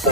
saya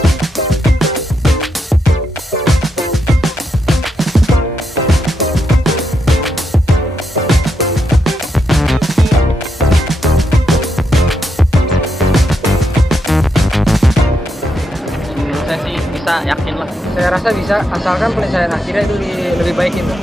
sih bisa yakin lah Saya rasa bisa, asalkan penyelesaian akhirnya itu lebih baik itu.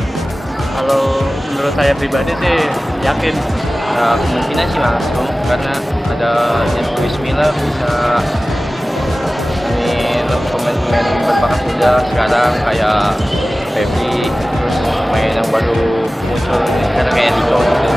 kalau menurut saya pribadi sih yakin Ya, kemungkinan sih langsung karena ada Luis Milla bisa berbakat muda sekarang kayak Febri terus pemain yang baru muncul sekarang kayak Nico gitu.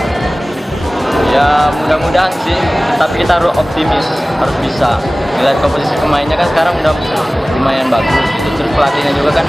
ya mudah-mudahan sih. Tapi kita harus optimis harus bisa. Lihat komposisi pemainnya kan sekarang udah lumayan bagus gitu. Terus pelatihnya juga kan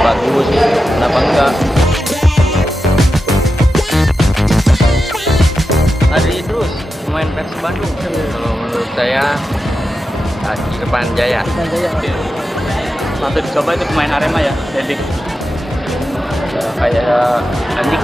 bagus gitu. Kenapa enggak? Adri Idrus pemain Persib Bandung. Kalau menurut saya Kepan Jaya. Dan Jaya. Satu dicoba itu pemain Arema ya Dedik. Ya, kayak Andik.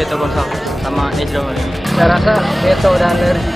Beto Gonçalves sama Ezra Walian Saya rasa Beto dan Lerdi.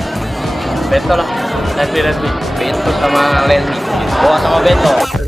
Beto lah Leslie Leslie Beto sama Leslie. oh sama Beto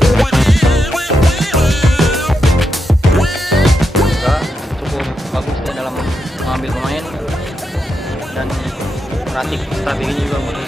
praktik strateginya juga bagus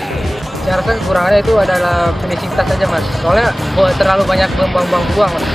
Saya rasa kekurangannya itu adalah finishing touch aja mas. Soalnya buat terlalu banyak buang-buang mas.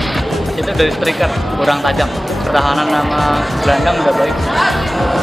itu dari striker kurang tajam pertahanan nama gelandang udah baik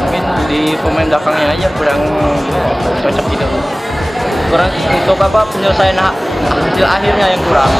Mungkin di pemain belakangnya aja kurang cocok gitu. kurang untuk apa penyelesaian hak kecil akhirnya yang kurang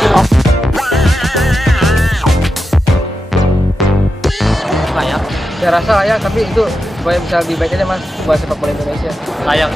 layak Saya rasa layak, tapi itu supaya bisa lebih baik aja mas buat sepak bola Indonesia. layak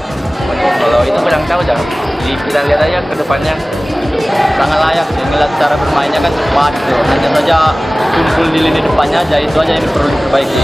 Kalau itu kurang tahu dah. Jadi kita lihat aja ke depannya. sangat layak sih ngeliat cara bermainnya kan cepat gitu hanya saja tumpul di lini depannya aja itu aja yang perlu diperbaiki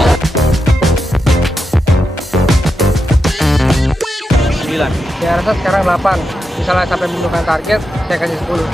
9 Saya rasa sekarang 8. Misalnya sampai membunuhkan target, saya kasih 10.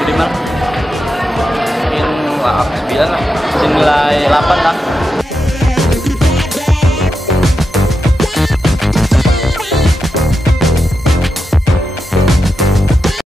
jadi malah Mungkin lah 9 lah. nilai 8 lah